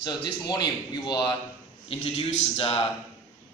So this morning we will introduce the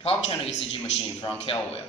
12 channel ECG machine from Carewell.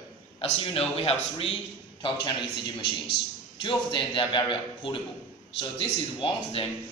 As you know, we have three 12 channel ECG machines. Two of them they are very portable. So this is one of them.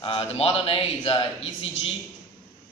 Uh, the model name is the ECG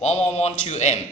1112M.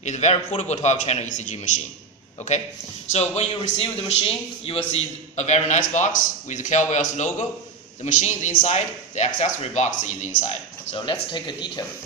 It's a very portable 12 channel ECG machine. Okay, so when you receive the machine, you will see a very nice box with Carewell's logo. The machine is inside, the accessory box is inside. So let's take a detail look.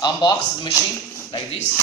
Unbox the machine like this.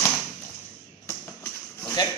Okay.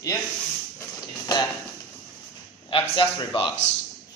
Here is the accessory box.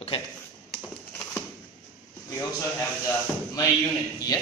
Okay. We also have the main unit here.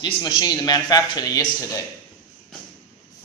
This machine is manufactured yesterday.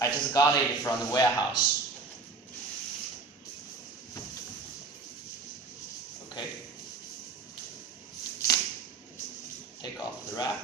I just got it from the warehouse. Okay. Take off the wrap.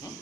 Mhm.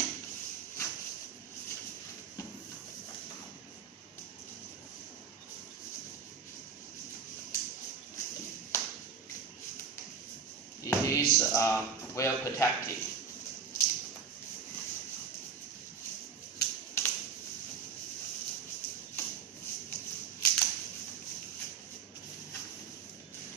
It is uh, well protected.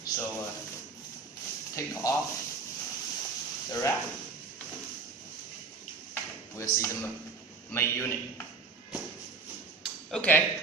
So uh, take off the wrap. We'll see the ma- main unit. Okay.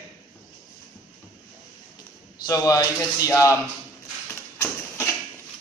So uh, you can see um,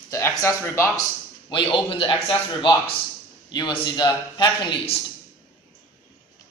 the accessory box. When you open the accessory box, you will see the packing list.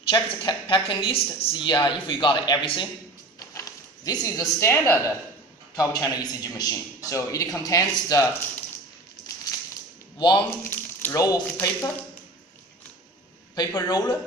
Check the packing list, see uh, if you got everything. This is the standard 12 channel ECG machine. So it contains the one roll of paper, paper roller,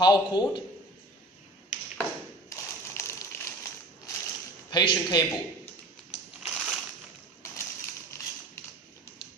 power cord, patient cable,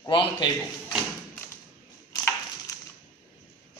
ground cable.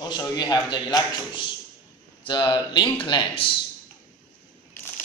Also, you have the electrodes, the limb clamps,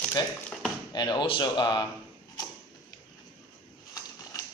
okay, and also uh,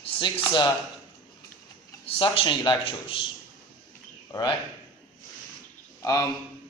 six uh, suction electrodes. All right. Um,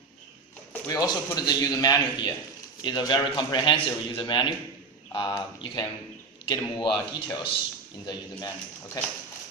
we also put the user manual here. It's a very comprehensive user manual. Uh, you can get more uh, details in the user manual. Okay,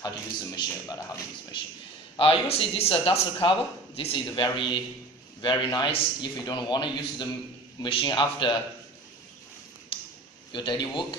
how to use the machine, about how to use the machine. Uh, you see this uh, dust cover. This is very, very nice. If you don't want to use the machine after your daily work,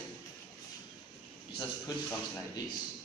you just put something like this.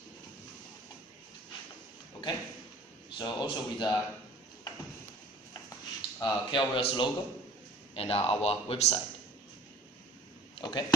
Okay. So also with the uh, logo and uh, our website. Okay.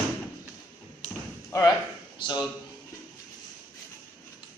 All right. So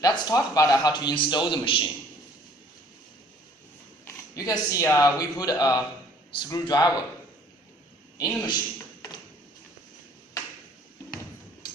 let's talk about uh, how to install the machine. You can see uh, we put a screwdriver in the machine.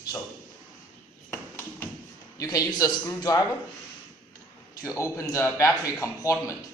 So you can use a screwdriver to open the battery compartment.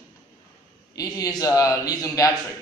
It is a lithium battery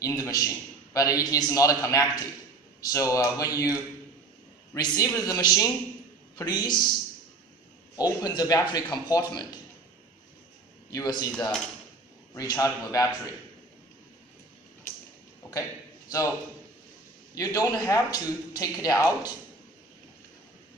in the machine, but it is not connected. So uh, when you receive the machine, please open the battery compartment. You will see the rechargeable battery. Okay, so you don't have to take it out.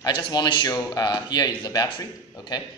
I just want to show uh, here is the battery. Okay,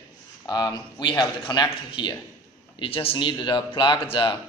um, we have the connector here. You just need to plug the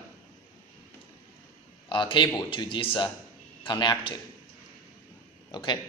uh, cable to this uh, connector. Okay,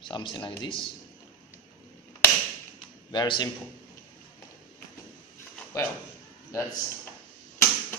something like this. Very simple. Well, let's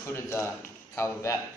put the cover back.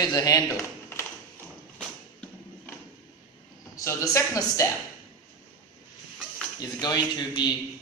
here is a handle. So the second step is going to be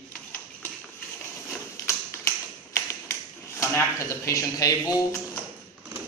connect the patient cable,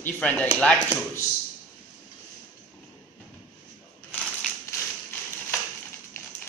different electrodes.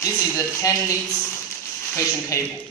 This is a 10 leads patient cable.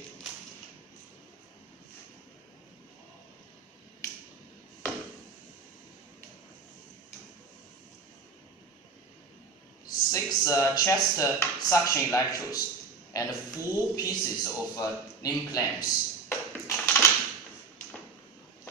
Six uh, chest uh, suction electrodes and four pieces of uh, limb clamps.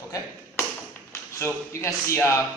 Okay, so you can see uh,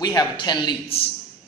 we have 10 leads.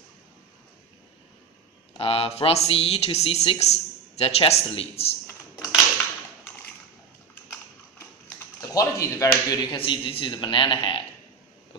Uh, from CE to C6, they're chest leads. The quality is very good. You can see this is a banana head.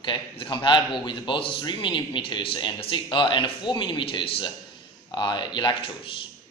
Okay, it's compatible with both 3 millimeters and uh, and 4 millimeters uh, electrodes.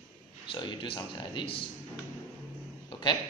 So you do something like this. Okay,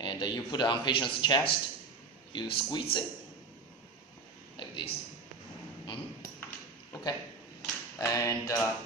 and you put on patient's chest. You squeeze it like this. Mm -hmm. Okay, and uh,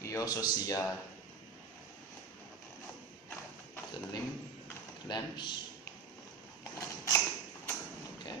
you also see uh, the limb clamps. Okay.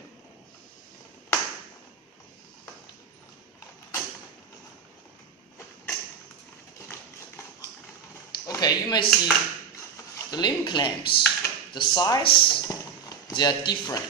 Okay, you may see the limb clamps. The size, they are different.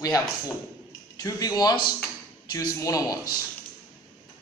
We have four two big ones, two smaller ones.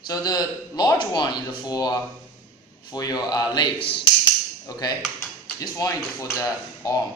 So the large one is for for your uh, legs, okay? This one is for the arm,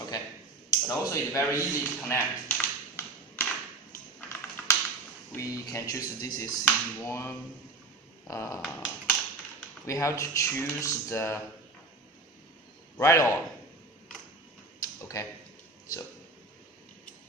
okay? But also it's very easy to connect. We can choose this is C1. Uh, we have to choose the right arm, okay? So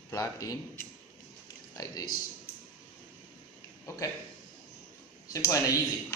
plugged in like this. Okay, simple and easy.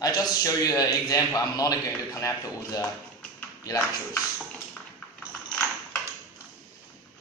I just show you an example. I'm not going to connect all the electrodes.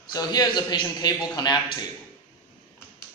So here's the patient cable connector.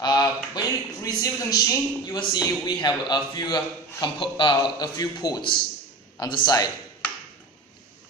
Uh, when you receive the machine, you will see we have a few uh, a few ports on the side.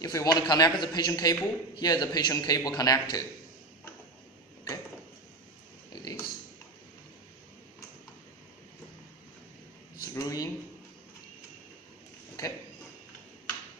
If we want to connect the patient cable, here is the patient cable connector. Okay, like this. Screw in. Okay.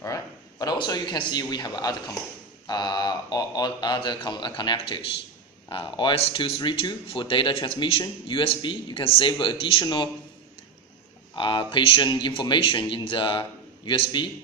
All right. But also you can see we have other com uh, all, other com uh, connectors. Uh, RS232 for data transmission, USB. You can save additional uh, patient information in the USB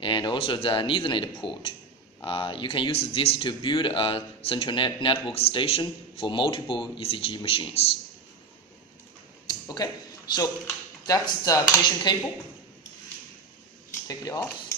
and also the Ethernet port. Uh, you can use this to build a central net network station for multiple ECG machines. Okay, so that's the patient cable. Take it off.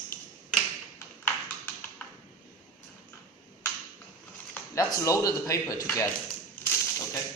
Let's load the paper together. Okay.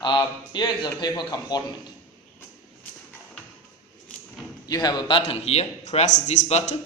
Uh, here is the paper compartment you have a button here. Press this button.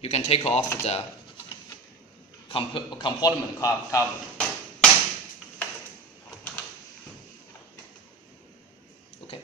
You can take off the comp compartment cover. Okay.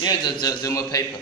Here's the, the thermal paper.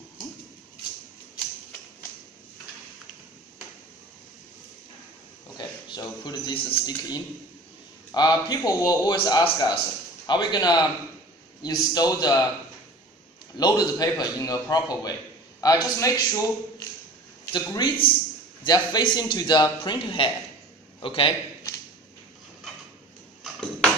Mm-hmm. Okay, so put this stick in. Uh, people will always ask us, are we gonna install the load the paper in a proper way? Uh, just make sure the grids they're facing to the printer head. Okay,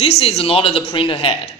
This is not the printer head.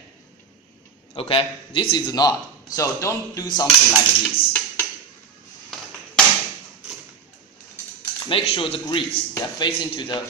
Okay, this is not. So don't do something like this. Make sure the grids are facing to the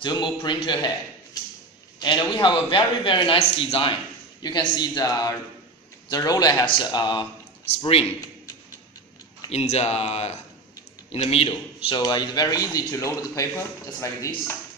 thermal printer head. And we have a very, very nice design. You can see the, the roller has a spring in the, in the middle. So uh, it's very easy to load the paper, just like this.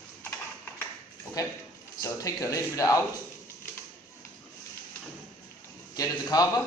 Okay. So take a little bit out, get the cover,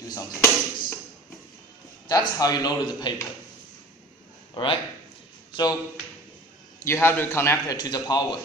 do something like this. That's how you load the paper. Alright? So you have to connect it to the power.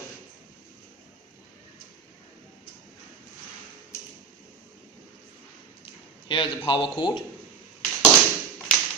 Here is the power cord.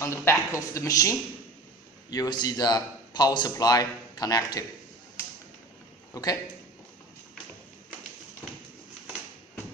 On the back of the machine, you will see the power supply connected. Okay?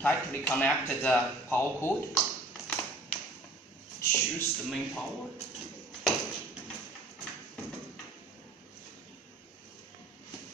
Tightly connect the power cord. Choose the main power.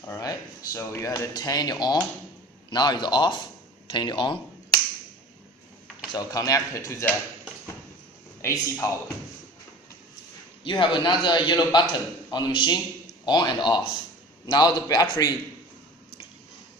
Alright, so you have to turn it on. Now it's off. Turn it on. So connect it to the AC power. You have another yellow button on the machine, on and off. Now the battery,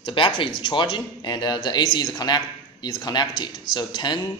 the battery is charging and uh, the AC is connect is connected. So turn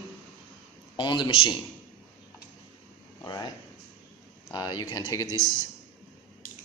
on the machine. All right. Uh, you can take this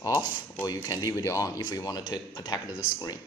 off or you can leave it on if you want to protect the screen.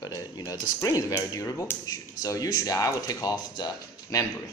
But uh, you know the screen is very durable, so usually I will take off the membrane.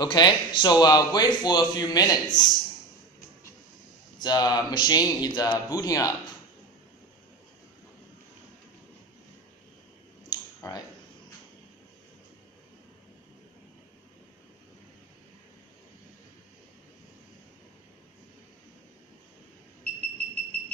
Okay, so uh, wait for a few minutes. The machine is uh, booting up. All right.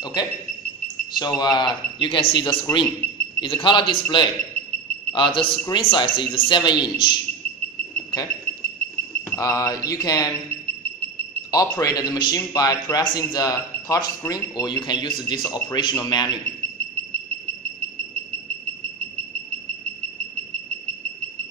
Okay, so uh, you can see the screen. It's a color display. Uh, the screen size is 7 inch. Okay. Uh, you can operate the machine by pressing the touch screen or you can use this operational menu.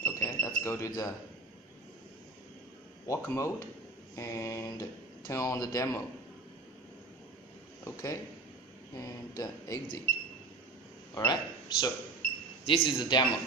Okay, let's go to the walk mode and turn on the demo. Okay, and uh, exit. Alright, so this is the demo.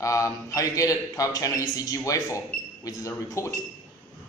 Um, how you get a 12 channel ECG waveform with the report.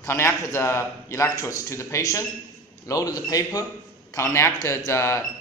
Connect the electrodes to the patient, load the paper, connect the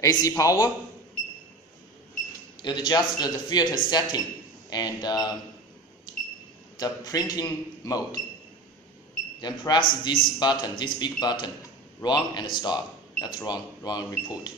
AC power, adjust the filter setting and uh, the printing mode. Then press this button, this big button, run and stop. That's run, run report.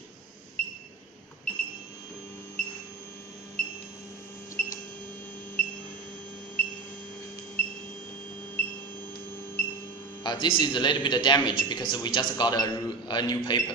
Uh, this is a little bit of damage because we just got a, a new paper.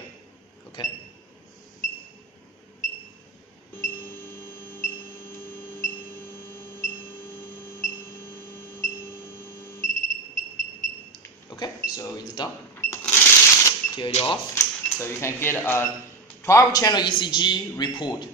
Okay. Okay, so it's done. Turn it off. So you can get a 12 channel ECG report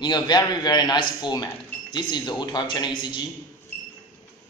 in a very very nice format. This is the old 12 channel ECG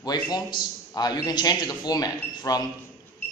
waveforms uh, you can change the format from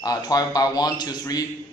uh, 12 by 1 to 3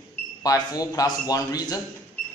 by 4 plus 1 rhythm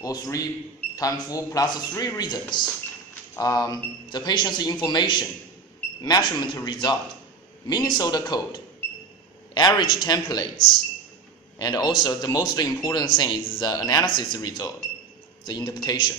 or 3 times 4 plus 3 rhythms. Um, the patient's information, measurement result, Minnesota code, average templates, and also the most important thing is the analysis result, the interpretation.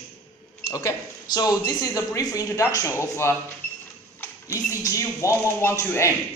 Okay, so this is a brief introduction of uh, ECG 1112M.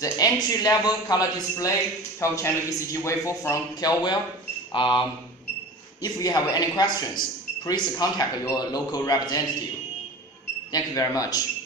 The entry-level color display 12-channel ECG waveform from Carewell. Um, if you have any questions, please contact your local representative. Thank you very much.